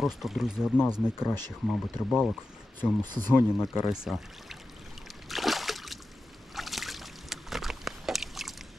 просто, друзі, одна з найкращих, мабуть, рибалок в цьому сезоні на карася.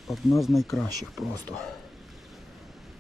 Одна з найкращих просто.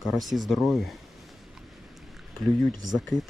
Карасі здорові, клюють в закид.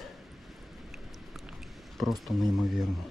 Просто неймовірно.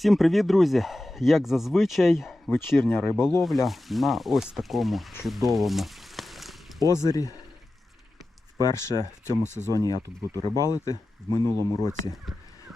Всім привіт, друзі! Як зазвичай, вечірня риболовля на ось такому чудовому озері. Вперше в цьому сезоні я тут буду рибалити. В минулому році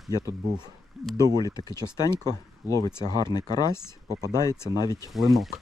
я тут був доволі таки частенько. Ловиться гарний карась, попадається навіть линок.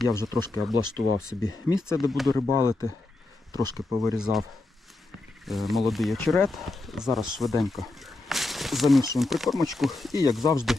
Я вже трошки облаштував собі місце, де буду рибалити. Трошки повирізав е, молодий очерет. Зараз швиденько замішуємо прикормочку і, як завжди,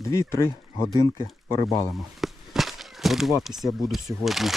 2-3 годинки порибалимо. Годуватися я буду сьогодні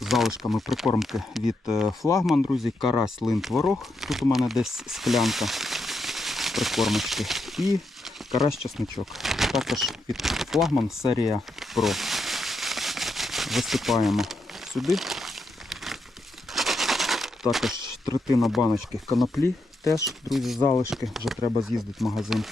залишками прикормки від е, флагман, друзі, карась, лин, творог. Тут у мене десь склянка прикормочки. І карась чесничок. Також від флагман серія Pro. Висипаємо сюди. Також третина баночки коноплі. Теж, друзі, залишки. Вже треба з'їздити в магазин.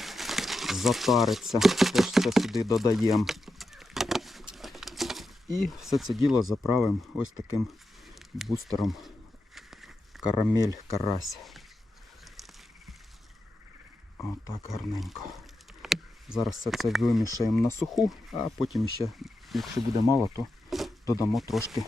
Затариться. Теж все сюди додаємо. І все це діло заправимо ось таким бустером карамель карась. Отак гарненько. Зараз все це вимішаємо на суху, а потім ще, якщо буде мало, то додамо трошки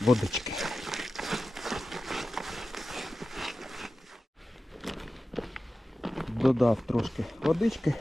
водички. Додав трошки водички,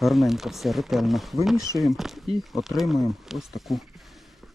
гарненько все ретельно вимішуємо і отримуємо ось таку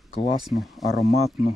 класну, ароматну,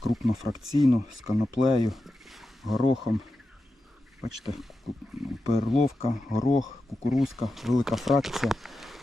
крупнофракційну з коноплею, горохом. Бачите, перловка, горох, кукурузка, велика фракція.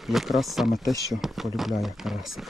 Якраз саме те, що полюбляє карасик.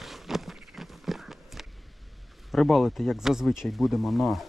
Рибалити, як зазвичай, будемо на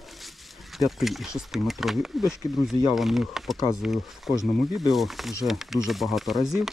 5 і 6 метрові удочки, друзі. Я вам їх показую в кожному відео вже дуже багато разів.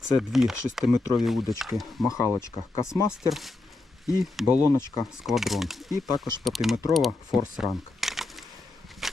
Це дві 6-метрові удочки, махалочка Касмастер і балоночка Сквадрон. І також 5-метрова Force Rank.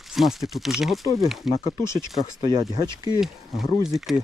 Снасті тут уже готові. На катушечках стоять гачки, грузики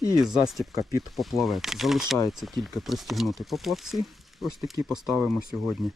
і застібка під поплавець. Залишається тільки пристігнути поплавці. Ось такі поставимо сьогодні.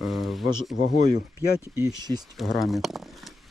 Е, вагою 5 і 6 грамів.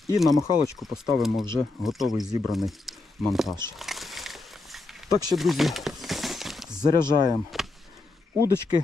І на махалочку поставимо вже готовий зібраний монтаж. Так що, друзі, заряджаємо удочки,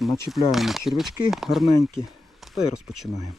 начіпляємо черв'ячки гарненькі та й розпочинаємо.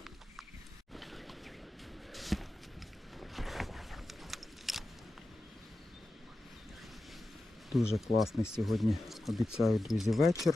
Дуже класний сьогодні обіцяю, друзі, вечір.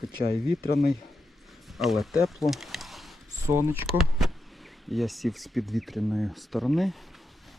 Хоча і вітряний, але тепло, сонечко. Я сів з підвітряної сторони,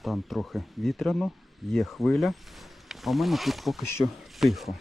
там трохи вітряно, є хвиля, а в мене тут поки що тихо.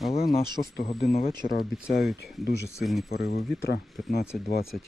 Але на 6 годину вечора обіцяють дуже сильні пориви вітра, 15-20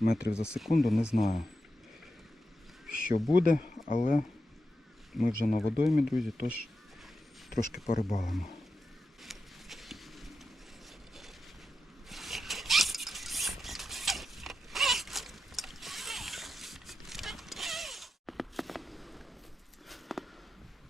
метрів за секунду, не знаю, що буде, але ми вже на водоймі, друзі, тож трошки порибалимо.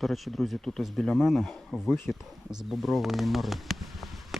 До речі, друзі, тут ось біля мене вихід з бобрової нори.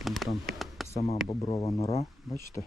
Вон Там сама боброва нора, бачите?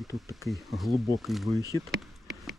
І тут такий глибокий вихід.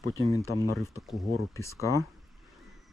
Потім він там нарив таку гору піска.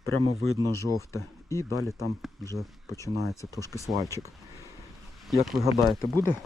Прямо видно жовте. І далі там вже починається трошки свальчик. Як ви гадаєте, буде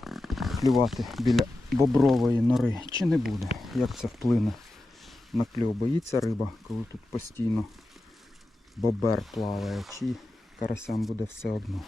клювати біля бобрової нори чи не буде? Як це вплине на кльов? Боїться риба, коли тут постійно бобер плаває, чи карасям буде все одно.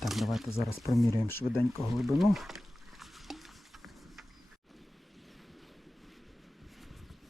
Так, давайте зараз проміряємо швиденько глибину.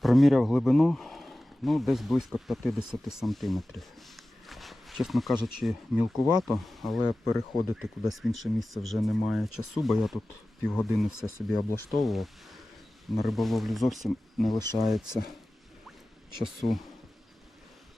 Проміряв глибину, ну, десь близько 50 сантиметрів. Чесно кажучи, мілкувато, але переходити кудись в інше місце вже немає часу, бо я тут півгодини все собі облаштовував. На риболовлю зовсім не лишається часу.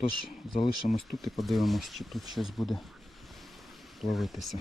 Тож залишимось тут і подивимось, чи тут щось буде плавитися.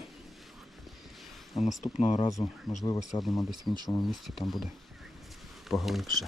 А наступного разу, можливо, сядемо десь в іншому місці, там буде поглибше.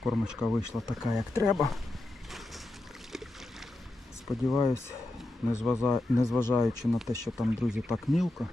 Прикормочка вийшла така, як треба. Сподіваюсь, незважаючи на те, що там, друзі, так мілко,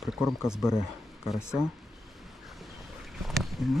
прикормка збере карася. І ми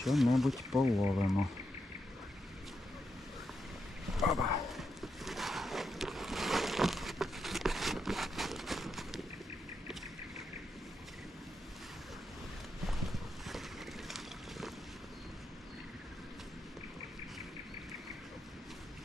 що-небудь половимо.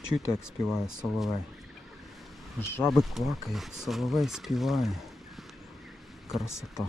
Чуєте, як співає соловей? Жаби квакають, соловей співає. Красота.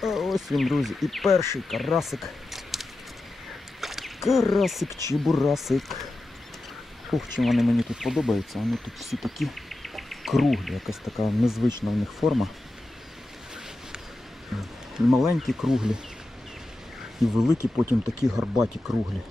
А ось він, друзі, і перший карасик. Карасик чебурасик. Ух, чим вони мені тут подобаються. Вони тут всі такі круглі, якась така незвична в них форма. І маленькі круглі. І великі потім такі гарбаті круглі.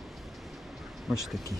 Бачите такі.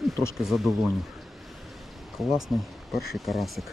Ну, трошки задолоні. Класний перший карасик.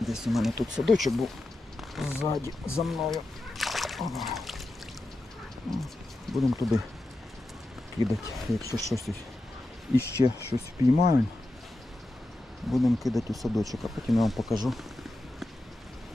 Десь у мене тут садочок був ззаді за мною. Будемо туди кидати, якщо щось іще щось впіймаємо. Будемо кидати у садочок, а потім я вам покажу,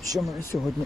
що мені сьогодні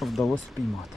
вдалося впіймати.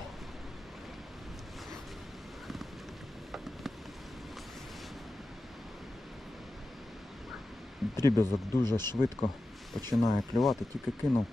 Дріб'язок дуже швидко починає клювати, тільки кинув.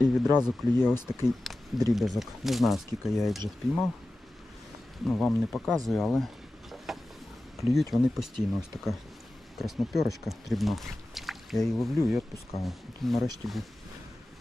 І відразу клює ось такий дріб'язок. Не знаю скільки я їх вже впіймав. Ну, вам не показую, але клюють вони постійно. Ось така красноперочка дрібна. Я її ловлю і відпускаю. Тут нарешті був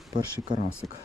перший карасик.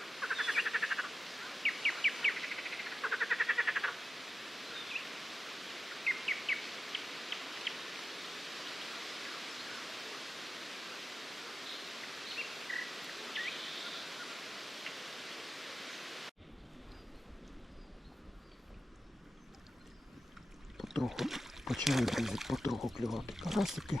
Потроху почали друзі, потроху клювати карасики.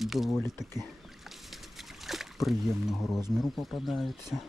Доволі таки приємного розміру попадаються.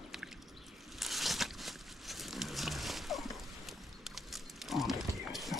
Такі ось.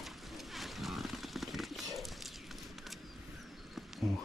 О,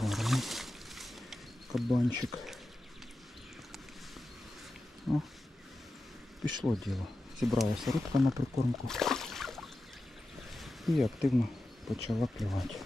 гарний кабанчик. О, пішло діло. Зібралася рибка на прикормку і активно почала клювати.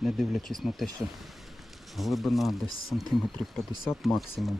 Не дивлячись на те, що глибина десь сантиметрів 50 максимум.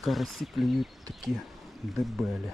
Карасі клюють такі дебелі.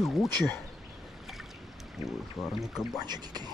Пригуче. Ой, гарний кабанчик який.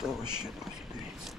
То ще друзі, дивіться.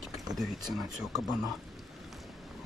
Тільки подивіться на цього кабана.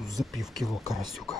За пів кіло карасюка.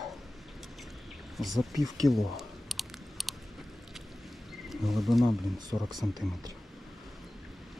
За пів кіло. Глибина, блін, 40 сантиметрів.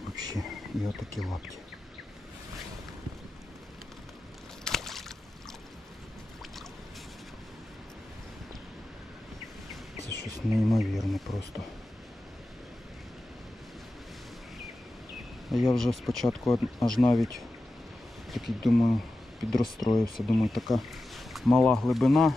Вообще, і отакі лапті. Неймовірне просто. Я вже спочатку аж навіть такий думаю, підрозстроївся. Думаю, така мала глибина.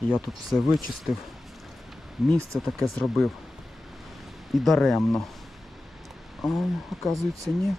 Я тут все вичистив, місце таке зробив. І даремно. А оказується ні.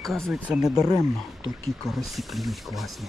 Оказується, не даремно. Такі карасі клюють класні.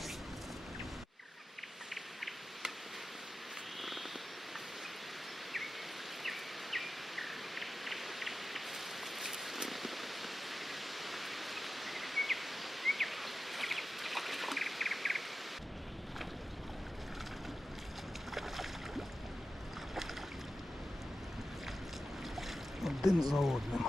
Один за одним.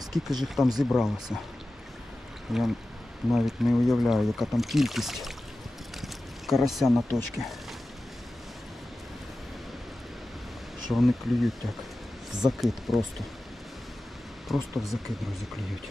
Скільки ж їх там зібралося? Я навіть не уявляю, яка там кількість карася на точці. Що вони клюють так. В закид просто. Просто в закид, друзі, клюють.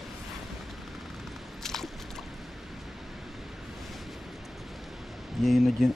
Я іноді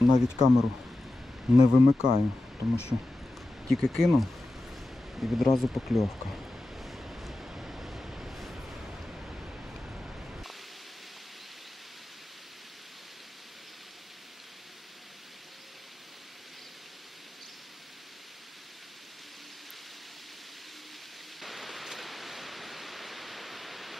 навіть камеру не вимикаю, тому що тільки кинув і відразу покльовка.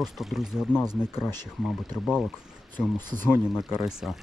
Просто, друзі, одна з найкращих, мабуть, рибалок в цьому сезоні на карася.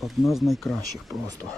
Одна з найкращих просто.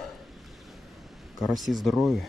Карасі здорові,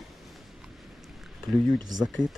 клюють в закид.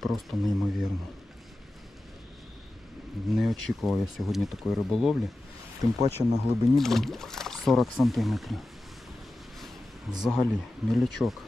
Просто неймовірно. Не очікував я сьогодні такої риболовлі. Тим паче на глибині блін, 40 сантиметрів. Взагалі, мілячок.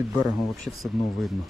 Під берегом взагалі все одно видно.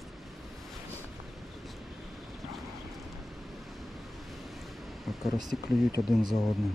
Карасі клюють один за одним.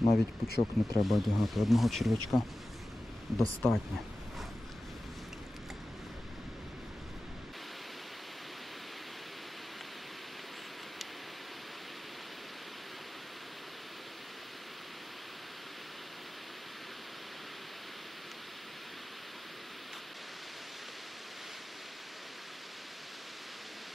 Навіть пучок не треба одягати. Одного черв'ячка достатньо.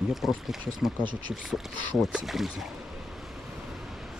Я просто, чесно кажучи, в в шоці, друзі.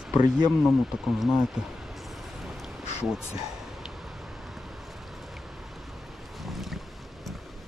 В приємному такому, знаєте, шоці.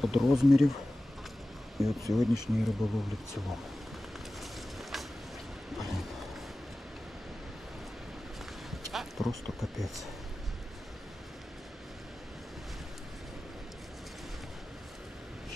От розмірів і от сьогоднішньої риболовлі в цілому. Просто капець.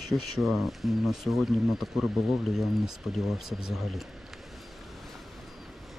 Що що на сьогодні на таку риболовлю я не сподівався взагалі.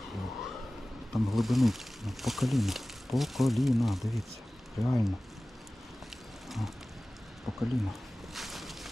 Фух. Там глибини ну, по коліна. По коліна, дивіться. Реально. А, по коліна.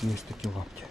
Ось такі лапті.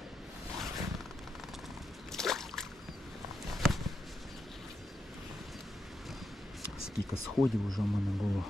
Скільки сходів вже в мене було.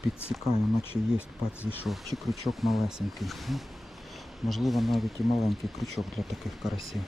Підсікаю, наче є пад зійшов. Чи крючок малесенький. Можливо навіть і маленький крючок для таких карасів.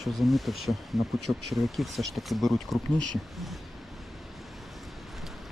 Що замітив, що на пучок черв'яків все ж таки беруть крупніші,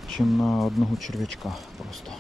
чим на одного черв'ячка просто.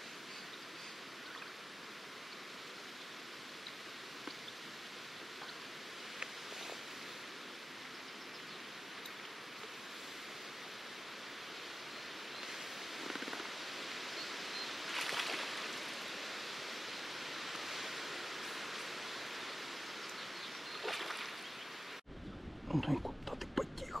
Ну і куди ти потіг?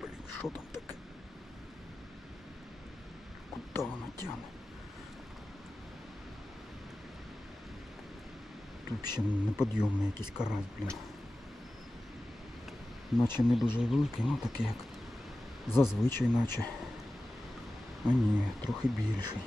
Блін, що там таке? Куди воно тягне? Тут взагалі неподйомний якийсь карась, блін. Наче не дуже великий, ну такий як зазвичай наче. А ні, трохи більший.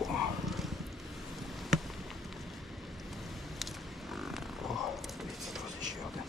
О, дивіться, друзі, ще один.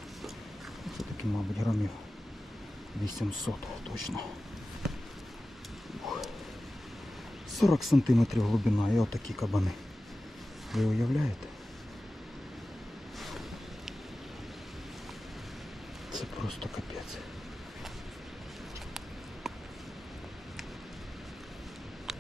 Це таки, мабуть, грамів 800 точно. 40 сантиметрів глибина і отакі кабани. Ви уявляєте? Це просто капець.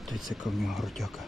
Дивіться, в нього грудяка.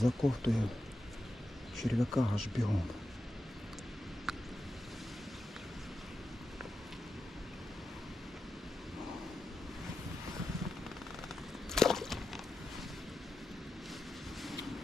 Заковтує черв'яка аж бігом.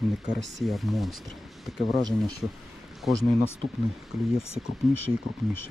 Не карасі, а монстр. Таке враження, що кожний наступний клює все крупніше і крупніше.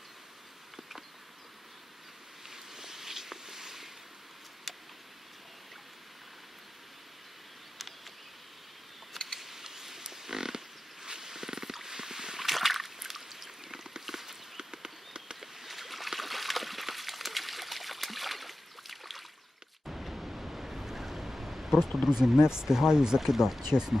Просто, друзі, не встигаю закидати, чесно.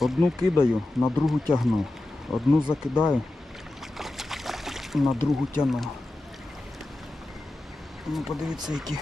Одну кидаю, на другу тягну. Одну закидаю, на другу тягну. Ну подивіться, які,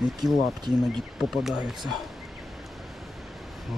які лапті іноді попадаються.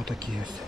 Отакі ось.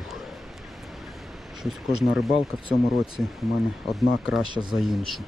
Ух. Щось кожна рибалка в цьому році у мене одна краща за іншу.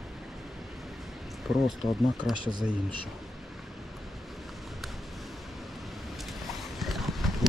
Просто одна краща за іншу.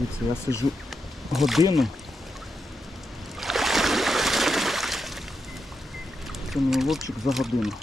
Дивіться, я сиджу годину. Це мій ловчик за годину.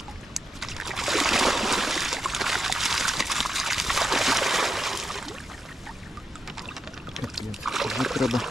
Капець. Вже треба,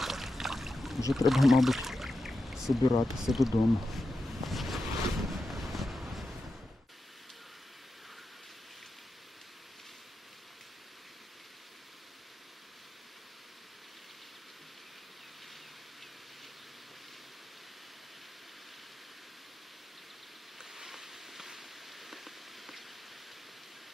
вже треба, мабуть, собиратися додому.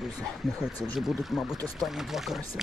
Друзі. Нехай це вже будуть, мабуть, останні два карася.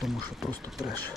Тому що просто треш.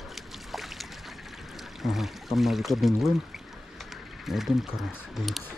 Ага, там навіть один лин і один карась. Дивіться.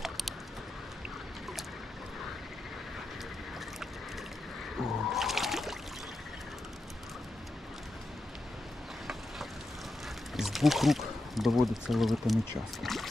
З двох рук доводиться ловити не часто.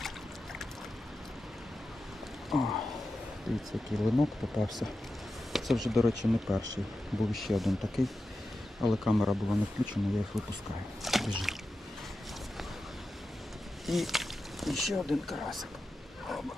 Дивіться, який линок попався. Це вже, до речі, не перший. Був ще один такий, але камера була не включена, я їх випускаю. І, і ще один карасик. Оба.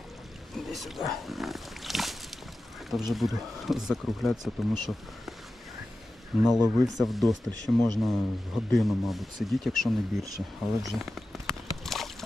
Іди сюди. Та вже буду закруглятися, тому що наловився вдосталь. Ще можна годину, мабуть, сидіти, якщо не більше. Але вже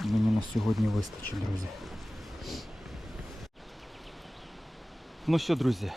мені на сьогодні вистачить, друзі. Ну що, друзі,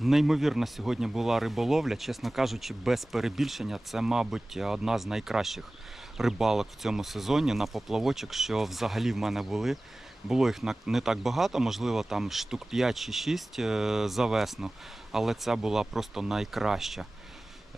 неймовірна сьогодні була риболовля, чесно кажучи, без перебільшення. Це, мабуть, одна з найкращих рибалок в цьому сезоні на поплавочок, що взагалі в мене були. Було їх не так багато, можливо, там штук 5 чи 6 е, за весну, але це була просто найкраща.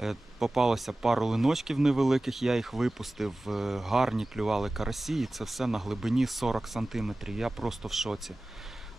Е, Попалося пару линочків невеликих, я їх випустив, е, гарні клювали карасі, і це все на глибині 40 см. Я просто в шоці.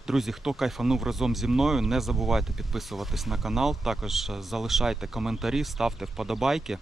Друзі, хто кайфанув разом зі мною, не забувайте підписуватись на канал. Також е, залишайте коментарі, ставте вподобайки.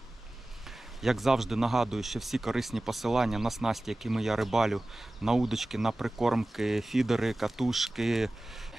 Як завжди нагадую, що всі корисні посилання на снасті, якими я рибалю, на удочки, на прикормки, фідери, катушки,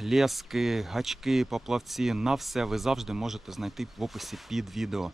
лески, гачки, поплавці, на все ви завжди можете знайти в описі під відео.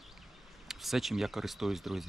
Все, чим я користуюсь, друзі.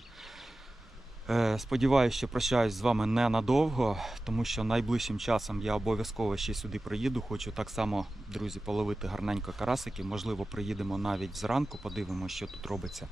Е, Сподіваюся, що прощаюсь з вами ненадовго, тому що найближчим часом я обов'язково ще сюди приїду. Хочу так само, друзі, половити гарненько карасиків. Можливо, приїдемо навіть зранку, подивимося, що тут робиться.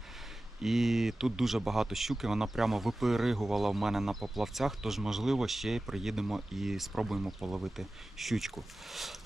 І тут дуже багато щуки, вона прямо випиригувала в мене на поплавцях, тож, можливо, ще й приїдемо і спробуємо половити щучку.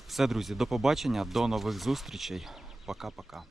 Все, друзі, до побачення, до нових зустрічей. Пока-пока.